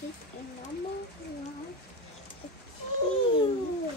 This a normal one. Two.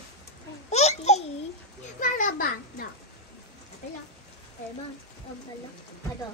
Three. Para ba? No. Ano? Ano? Ano? Ano?